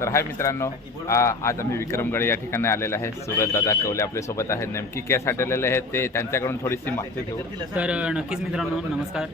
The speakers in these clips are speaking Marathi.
तर हाय मित्रांनो आज आम्ही विक्रमगड या ठिकाणी आलेलो आहे. सुरत दादा कवले आपल्यासोबत आहेत. नेमकी केस आलेले आहेत ते त्यांच्याकडून थोडीशी माहिती घेऊ. तर नक्कीच मित्रांनो नमस्कार.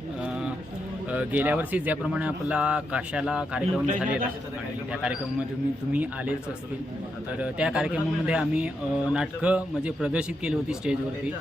गेल्या वर्षी ज्याप्रमाणे आपला काशाला कार्यक्रम झालेला आणि त्या कार्यक्रमामध्ये तुम्ही तुम्ही आलेच असतील. तर त्या कार्यक्रमामध्ये आम्ही नाटकं म्हणजे प्रदर्शित केली होती स्टेजवरती.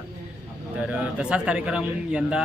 तर तसाच कार्यक्रम यंदा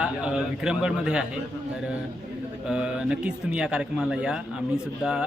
विक्रमगडमध्ये आहे. तर नक्कीच तुम्ही या कार्यक्रमाला या. आम्ही सुद्धा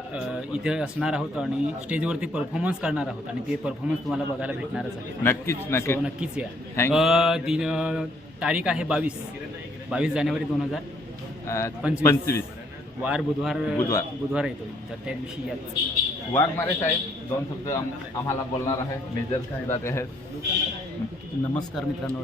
इथे असणार आहोत आणि स्टेजवरती परफॉर्मन्स करणार आहोत आणि ते परफॉर्मन्स तुम्हाला बघायला भेटणारच आहे. नक्कीच नक्कीच So, नक्कीच. या. दिन तारीख आहे बावीस. बावीस जानेवारी दोन हजार पंचवीस. वार बुधवार बुधवार. बुधवार येतो. तर त्या दिवशी याच. वाघमारे साहेब दोन शब्द आम- आम्हाला बोलणार आहे. मेजर दाते आहेत. नमस्कार मित्रांनो.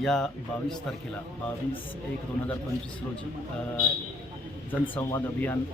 या बावीस तारखेला बावीस एक दोन हजार पंचवीस रोजी जनसंवाद अभियान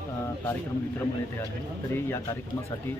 कार्यक्रम विक्रमगड येथे आहे तरी या कार्यक्रमासाठी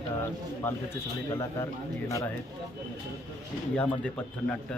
पालघरचे सगळे कलाकार येणार आहेत. यामध्ये पथनाट्य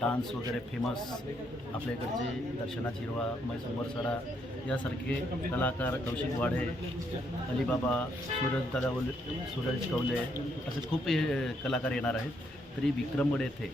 डान्स वगैरे फेमस आपल्याकडचे दर्शना चिरवा मैसूर वरसडा यासारखे कलाकार कौशिक वाडे अलिबाबा सूरज दादा सूरज कवले असे खूप कलाकार येणार आहेत. तरी विक्रमगड येथे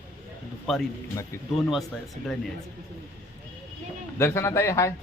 दुपारी. दोन वाजता सगळ्यांनी यायचं. दर्शनाताई हाय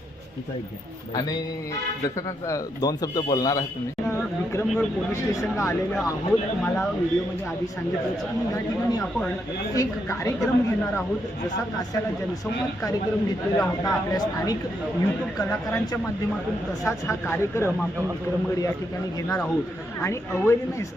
आणि अ, दोन शब्द बोलणार आहात तुम्ही. विक्रमगड पोलीस स्टेशनला आलेलो आहोत. मला व्हिडिओमध्ये आधी सांगितलंच की या ठिकाणी आपण एक कार्यक्रम घेणार आहोत. जसा कास्याला जनसंवाद कार्यक्रम घेतलेला होता आपल्या स्थानिक यूट्यूब कलाकारांच्या माध्यमातून तसाच हा कार्यक्रम आपण विक्रमगड या ठिकाणी घेणार आहोत. आणि अवेअरनेस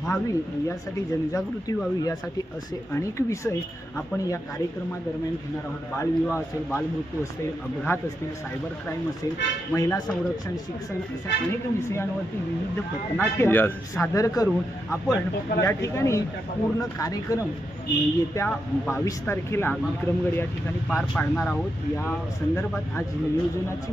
व्हावी यासाठी जनजागृती व्हावी यासाठी असे अनेक विषय आपण या कार्यक्रमादरम्यान घेणार आहोत. बालविवाह असेल बालमृत्यू असेल अपघात असतील सायबर क्राईम असेल महिला संरक्षण शिक्षण अशा अनेक विषयांवरती विविध पथनाट्य. सादर करून आपण या ठिकाणी पूर्ण कार्यक्रम येत्या बावीस तारखेला विक्रमगड या ठिकाणी पार पाडणार आहोत. या संदर्भात आज नियोजनाची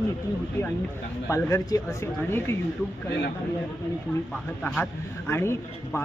मीटिंग होती आणि पालघरचे असे अनेक यूट्यूब कलाकार या ठिकाणी तुम्ही पाहत आहात. आणि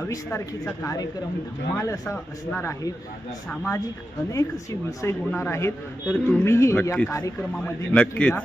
बावीस तारखेचा कार्यक्रम धमाल असा असणार आहे सामाजिक अनेक असे विषय होणार आहेत तर तुम्हीही या. कार्यक्रमामध्ये नक्कीच. या.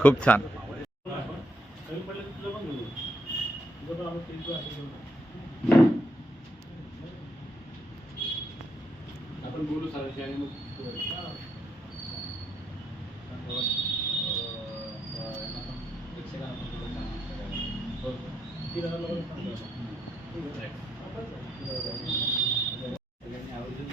खूप छान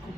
खूप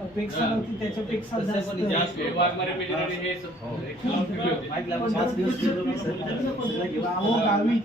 अपेक्षा नव्हती त्याच्यापेक्षा जास्त पाच दिवस मी सर. सगळं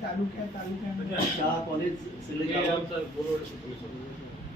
तालुक्यामध्ये शाळा कॉलेज सगळे गावात.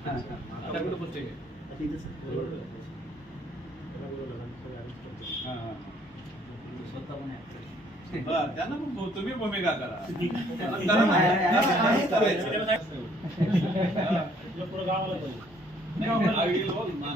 हा, हा. आता इथं सर. स्वतः पण आहे. त्यांना पण तुम्ही भूमिका करा. आहे.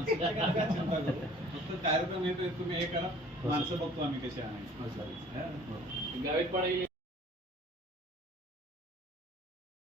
फक्त कार्यक्रम येतो तुम्ही हे करा. माणसं बघतो आम्ही कशी आणायची.